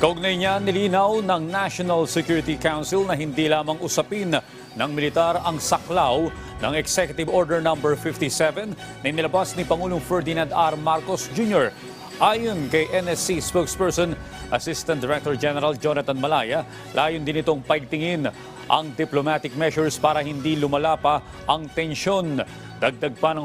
Kaugnay niya, nilinaw ng National Security Council na hindi lamang usapin ng militar ang saklaw ng Executive Order No. 57 na inilabas ni Pangulong Ferdinand R. Marcos Jr. Ayon kay NSC spokesperson Assistant Director General Jonathan Malaya, layon din itong paigtingin ang diplomatic measures para hindi lumala pa ang tensyon. Dagdag pa ng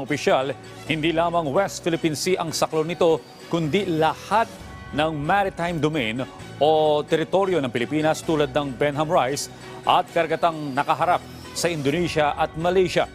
opisyal, hindi lamang West Philippine Sea ang saklaw nito, kundi lahat ng maritime domain o teritoryo ng Pilipinas tulad ng Benham Rice at karagatang nakaharap sa Indonesia at Malaysia.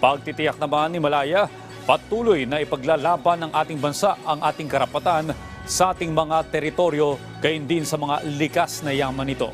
Pagtitiyak naman ni Malaya, patuloy na ipaglalaban ng ating bansa ang ating karapatan sa ating mga teritoryo, gayon din sa mga likas na yaman nito.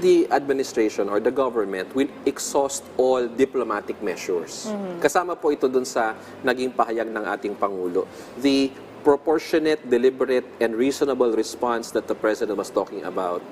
the administration or the government will exhaust all diplomatic measures. Kasama po ito dun sa naging pahayag ng ating Pangulo. The proportionate, deliberate, and reasonable response that the President was talking about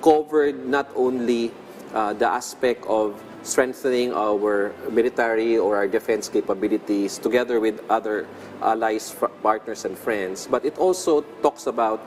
covered not only uh, the aspect of strengthening our military or our defense capabilities together with other allies, partners, and friends, but it also talks about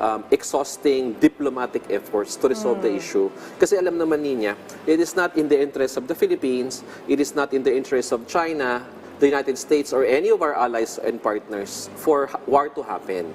um, exhausting diplomatic efforts to resolve the issue. Kasi alam naman niya, it is not in the interest of the Philippines, it is not in the interest of China, the United States, or any of our allies and partners for war to happen.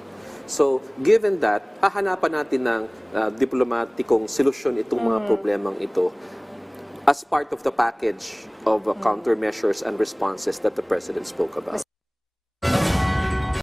So, given that, hahanapan natin ng uh, diplomatikong solusyon itong mga problemang ito as part of the package of uh, countermeasures and responses that the President spoke about.